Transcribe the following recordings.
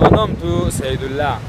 Anam tu Saidullah.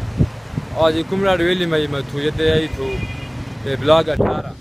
Aji kumra really mai ma tu yete ai tu e blog atara.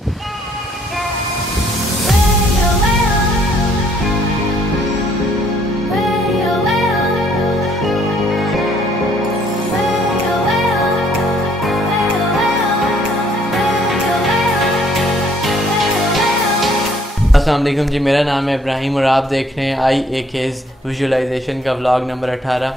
السلام علیکم جی میرا نام ہے ابراہیم اور آپ دیکھ رہے ہیں آئی اے کیز ویژولائزیشن کا ولاگ نمبر اٹھارہ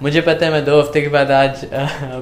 مجھے پتہ ہے میں دو ہفتے کے بعد آج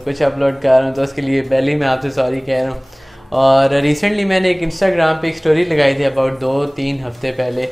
کچھ اپلوڈ کر رہا ہوں تو اس کے لیے پہلے ہی میں آپ سے سوری کہہ رہا ہوں۔ اور ریسنٹلی میں نے ایک انسٹاگرام پہ ایک سٹوری لگائی تھی اباؤٹ دو، تین ہفتے پہلے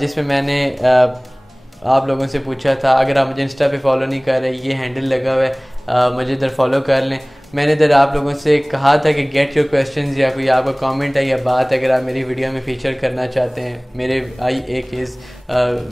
جس میں میں نے آپ لوگوں سے پوچھا تھا، اگر آپ مجھے انسٹا پہ فالو نہیں کر رہے، یہ ہینڈل لگا ہوا ہے مجھے ادھر فالو کر لیں۔ میں نے ادھر آپ لوگوں سے کہا تھا کہ گیٹ یور کویشچنز یا کوئی آپ کا کامنٹ ہے یا بات اگر آپ میری ویڈیو میں فیچر کرنا چاہتے ہیں، میرے آئی اے کیز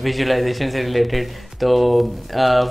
ویژولائزیشن سے ریلیٹڈ تو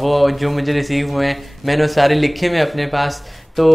وہ جو مجھے ریسیو ہوئے ہیں، میں نے وہ سارے لکھے میں اپنے پاس، تو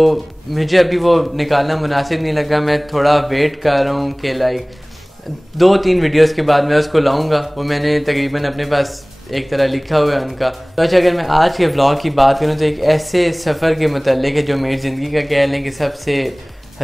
مجھے ابھی وہ نکالنا مناسب نہیں لگا، میں تھوڑا ویٹ کر رہا ہوں کہ لائک دو تین ویڈیوز کے بعد میں اس کو لاؤں گا، وہ میں نے تقریباً اپنے پاس ایک طرح لکھا ہوا ہے ان کا۔ تو اچھا اگر میں آج کے ولاگ کی بات کروں تو ایک ایسے سفر کے متعلق ہے جو میری زندگی کا کہہ لیں کہ سب سے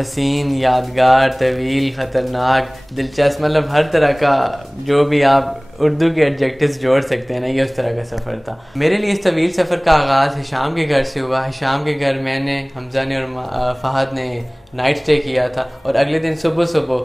حسین، یادگار، طویل، خطرناک، دلچسپ مطلب ہر طرح کا جو بھی آپ اردو کے ایڈجیکٹوز جوڑ سکتے ہیں نا، یہ اس طرح کا سفر تھا۔ میرے لیے اس طویل سفر کا آغاز حشام کے گھر سے ہوا۔ حشام کے گھر میں نے، حمزہ نے اور فہد نے نائٹ سٹے کیا تھا۔ اور اگلے دن صبح صبح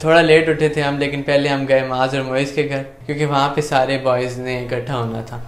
تھوڑا لیٹ اٹھے تھے ہم، لیکن پہلے ہم گئے معاذ اور موئز کے گھر، کیونکہ وہاں پہ سارے بوائز نے اکٹھا ہونا تھا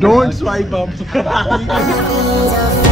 Don't swipe up.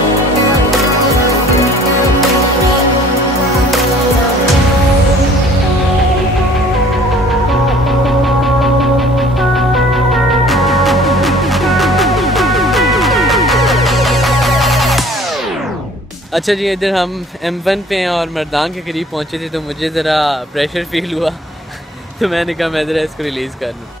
اچھا جی ادھر ہم ایم ون پہ ہیں اور مردان کے قریب پہنچے تھے تو مجھے ذرا پریشر فیل ہوا تو میں نے کہا میں ذرا اس کو ریلیز کر لوں۔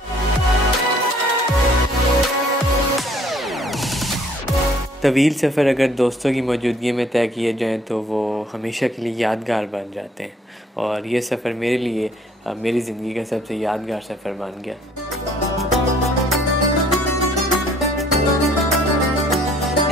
طویل سفر اگر دوستوں کی موجودگی میں طے کیے جائیں تو وہ ہمیشہ کے لیے یادگار بن جاتے ہیں۔ اور یہ سفر میرے لیے، میری زندگی کا سب سے یادگار سفر بن گیا۔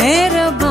اے ربا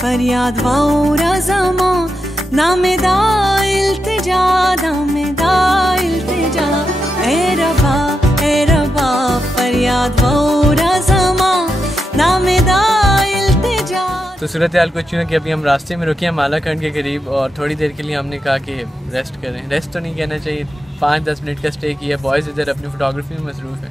فریاد واؤ زما نام دا التجا، نام دا التجا. اے ربا اے ربا، فریاد واؤ زما نام دا التجا. تو صورتحال کچھ یوں کہ ابھی ہم راستے میں رکے ہیں مالا کنڈ کے قریب اور تھوڑی دیر کے لیے ہم نے کہا کہ ریسٹ کریں۔ ریسٹ تو نہیں کہنا چاہیے، پانچ دس منٹ کا اسٹے کیا۔ بوائز ادھر اپنی فوٹوگرافی میں مصروف ہیں۔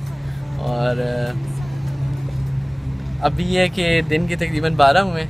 اور، ابھی یہ ہے کہ دن کے تقریباً بارہ ہوئے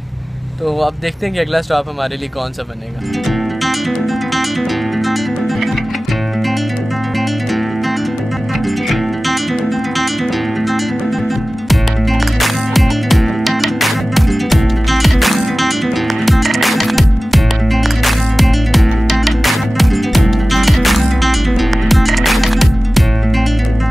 تو اب دیکھتے ہیں کہ اگلا اسٹاپ ہمارے لیے کون سا بنے گا۔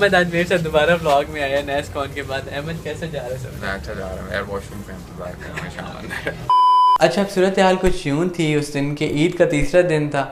احمد آج میرے ساتھ دوبارہ ولاگ میں آیا نیس کون کے بعد۔ احمد کیسا جا رہا ہے سب؟ میں اچھا جا رہا ہوں۔ ایئر واش روم کا انتظار کر رہا ہوں شام اچھا اب صورتحال کچھ یوں تھی۔ اس دن کہ عید کا تیسرا دن تھا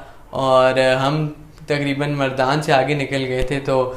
اور ہم تقریباً مردان سے آگے نکل گئے تھے۔ تو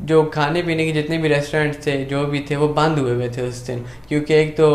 جو کھانے پینے کے جتنے بھی ریسٹورینٹس تھے جو بھی تھے وہ بند ہوئے ہوئے تھے اس دن۔ کیونکہ ایک تو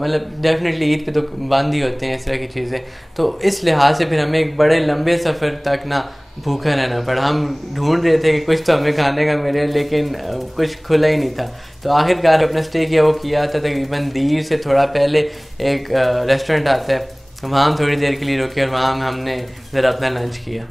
مطلب ڈیفینیٹلی عید پہ تو بند ہی ہوتے ہیں اس طرح کی چیزیں۔ تو اس لحاظ سے پھر ہمیں ایک بڑے لمبے سفر تک نا بھوکا رہنا۔ پڑا ہم ڈھونڈ رہے تھے کہ کچھ تو ہمیں کھانے کا ملے لیکن کچھ کھلا ہی نہیں تھا۔ تو آخر کار اپنا اسٹے کیا وہ کیا تھا تقریباً دیر سے تھوڑا پہلے ایک ریسٹورینٹ آتا ہے۔ وہاں ہم تھوڑی دیر کے لیے رکے اور وہاں ہم نے ذرا اپنا لنچ کیا۔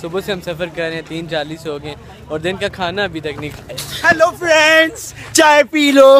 صبح سے ہم سفر کر رہے ہیں تین چالیس ہو گئے اور دن کا کھانا ابھی تک نہیں کھایا۔ ہیلو فرینڈس چائے پی لو۔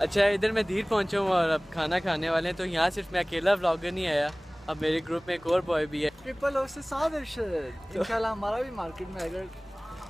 اچھا ادھر میں دیر پہنچا ہوں اور اب کھانا کھانے والے ہیں۔ تو یہاں صرف میں اکیلا ولاگر نہیں آیا۔ اب میرے گروپ میں ایک اور بوائے بھی ہے۔ ٹرپل او سے ساتھ ارشد۔ انشاءاللہ ہمارا بھی مارکیٹ میں اگر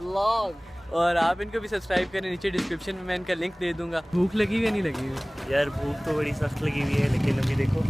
بلاگ اور آپ ان کو بھی سبسکرائب کریں۔ نیچے ڈسکرپشن میں میں ان کا لنک دے دوں گا۔ بھوک لگی ہوئی نہیں لگی ہوئی؟ یار بھوک تو بڑی سخت لگی ہوئی ہے لیکن ابھی دیکھو۔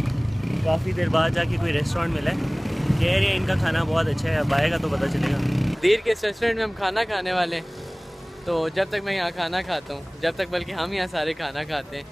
کافی دیر بعد جا کے کوئی ریسٹورینٹ ملا ہے۔ کہہ رہے ہیں ان کا کھانا بہت اچھا ہے اب آئے گا تو پتہ چلے گا۔ دیر کے اس ریسٹورینٹ میں ہم کھانا کھانے والے ہیں۔ تو جب تک میں یہاں کھانا کھاتا ہوں جب تک بلکہ ہم یہاں سارے کھانا کھاتے ہیں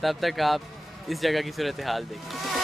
تب تک آپ اس جگہ کی صورتحال دیکھیں۔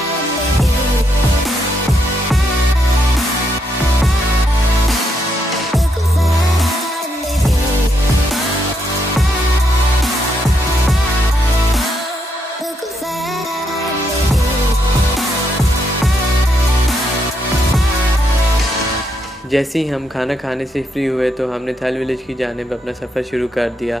جیسے ہی ہم کھانا کھانے سے فری ہوئے تو ہم نے تھل ولیج کی جانب اپنا سفر شروع کر دیا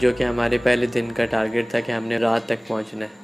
جو کہ ہمارے پہلے دن کا ٹارگیٹ تھا کہ ہم نے رات تک پہنچنا ہے۔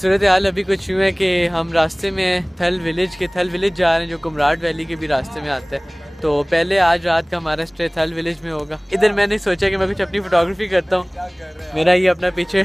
صورت حال ابھی کچھ یوں ہے کہ ہم راستے میں تھل ولیج کے تھل ولیج جا رہے ہیں جو کمراٹ ویلی کے بھی راستے میں آتا ہے تو پہلے آج رات کا ہمارا اسٹے تھل ولیج میں ہوگا۔ ادھر میں نے سوچا کہ میں کچھ اپنی فوٹوگرافی کرتا ہوں۔ میرا یہ اپنا پیچھے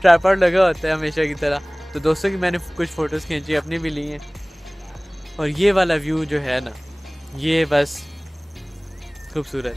ٹراپر لگا ہوتا ہے ہمیشہ کی طرح۔ تو دوستوں کی میں نے کچھ فوٹوز کھینچی، اپنی بھی لی ہیں۔ اور یہ والا ویو جو ہے نا، یہ بس خوبصورت۔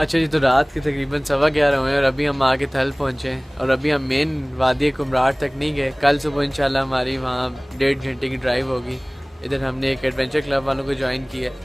اچھا جی تو رات کے تقریباً سوا گیارہ ہوئے ہیں اور ابھی ہم آگے تھل پہنچے ہیں اور ابھی ہم مین وادی کمراٹ تک نہیں گئے۔ کل صبح انشاءاللہ ہماری وہاں ڈیڑھ گھنٹے کی ڈرائیو ہوگی۔ ادھر ہم نے ایک ایڈونچر کلب والوں کو جوائن کیا ہے۔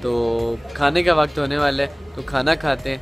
تو کھانے کا وقت ہونے والا ہے، تو کھانا کھاتے ہیں،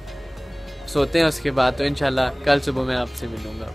سوتے ہیں اس کے بعد۔ تو انشاءاللہ کل صبح میں آپ سے ملوں گا۔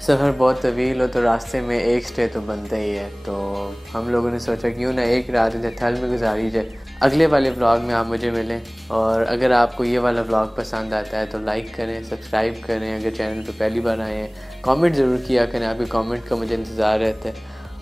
سفر بہت طویل ہو، تو راستے میں ایک سٹے تو بنتا ہی ہے۔ تو ہم لوگوں نے سوچا کیوں نہ ایک رات ادھر تھل میں گزاری جائے۔ اگلے والے ولاگ میں آپ مجھے ملیں اور اگر آپ کو یہ والا ولاگ پسند آتا ہے تو لائک کریں سبسکرائب کریں، اگر چینل پہ پہلی بار آئے ہیں کامنٹ ضرور کیا کریں، آپ کے کامنٹ کا مجھے انتظار رہتا ہے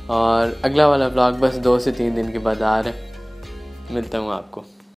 اور اگلا والا ولاگ بس دو سے تین دن کے بعد آ رہا ہے۔ ملتا ہوں آپ کو۔